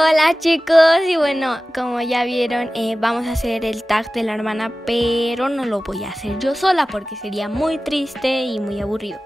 Hola chicos y bueno, como ya vieron, eh, vamos a hacer el tag de la hermana, pero no lo voy a hacer yo sola porque sería muy triste y muy aburrido.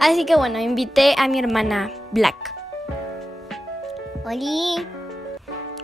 Así que bueno, invité a mi hermana Black. Oli.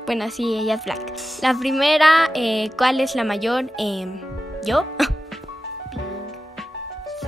Bueno, sí, ella es Black. La primera, eh, ¿cuál es la mayor? Em, ¿Yo?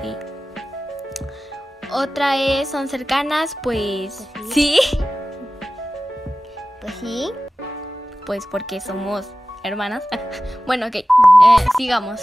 sí. Otra es, son cercanas, pues sí. Pues sí. Pues porque somos hermanas. bueno, ok. Eh, sigamos.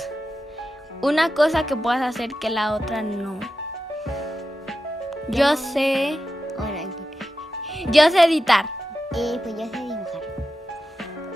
Una cosa que puedas hacer que la otra no. Yo sé. Yo sé editar. eh, pues yo sé dibujar.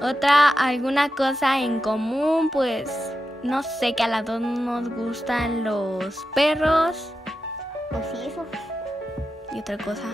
Otra, alguna cosa en común, pues no sé, que a las dos nos gustan los perros. Pues sí, eso. Y otra cosa.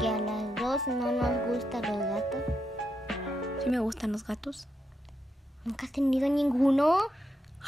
Que a las no nos gustan los gatos. Sí me gustan los gatos. ¿Nunca has tenido ninguno?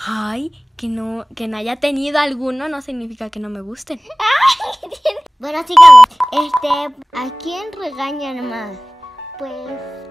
Ay, que no, que no haya tenido alguno no significa que no me gusten. Bueno, sigamos. Este, ¿a quién regañan más? Pues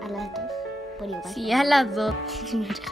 a las dos, por igual. Sí, a las dos.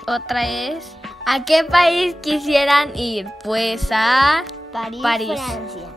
Otra es, ¿a qué país quisieran ir? Pues a París, París. Francia.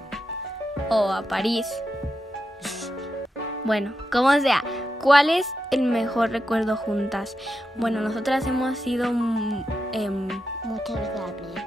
o a París. Bueno, como sea, ¿cuál es el mejor recuerdo juntas? Bueno, nosotras hemos ido, mm, em, Muchas veces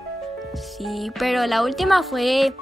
sí, pero la última fue,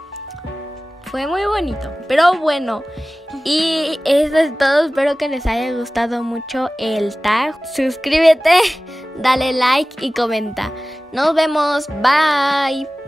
fue muy bonito. Pero bueno, y eso es todo. Espero que les haya gustado mucho el tag. Suscríbete, dale like y comenta. Nos vemos, bye.